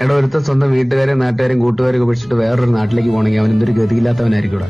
എടാ ഒരുത്ത സ്വന്തം വീട്ടുകാരെയും നാട്ടുകാരെയും കൂട്ടുകാരെയും ഉപേക്ഷിച്ചിട്ട് വേറൊരു നാട്ടിലേക്ക് പോകണമെങ്കിൽ അവൻ എന്തൊരു ഗതിയില്ലാത്തവനായിരിക്കും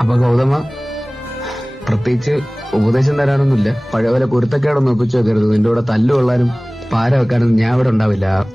അപ്പൊ ഗൗതമ പ്രത്യേകിച്ച് ഉപദേശം തരാനൊന്നുമില്ല. പഴയ പോലെ പൊരുത്തക്കേടൊന്നും ഒപ്പിച്ചു വെക്കരുത്. നിന്റെ കൂടെ തല്ലുകൊള്ളാനും പാര വെക്കാനൊന്നും ഞാൻ ഇവിടെ ഉണ്ടാവില്ല.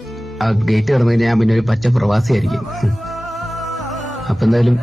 ആ- ഗേറ്റ് കടന്നു ഞാൻ പിന്നെ ഒരു പച്ച പ്രവാസിയായിരിക്കും. അപ്പൊ എന്തായാലും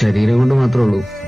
ശരീരം കൊണ്ട് മാത്രമേ ഉള്ളൂ.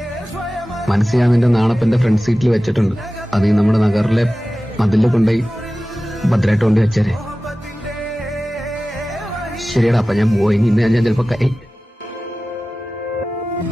മനസ്സ് ഞാൻ നിന്റെ നാണപ്പന്റെ ഫ്രണ്ട് സീറ്റിൽ വെച്ചിട്ടുണ്ട്. അത് നമ്മുടെ നഗറിലെ മതിലിൽ കൊണ്ടുപോയി ഭദ്രമായിട്ട് കൊണ്ടു വെച്ചേ ശരിയടാ അപ്പൊ ഞാൻ പോയി. ഇന്ന് ഞാൻ ചിലപ്പോ കൈ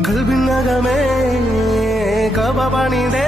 കൽബിനകമേ കപപണിതേ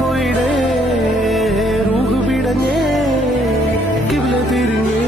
പോയിടേ റൂഹ് പിടഞ്ഞേ കിബില തിരിഞ്ഞേ.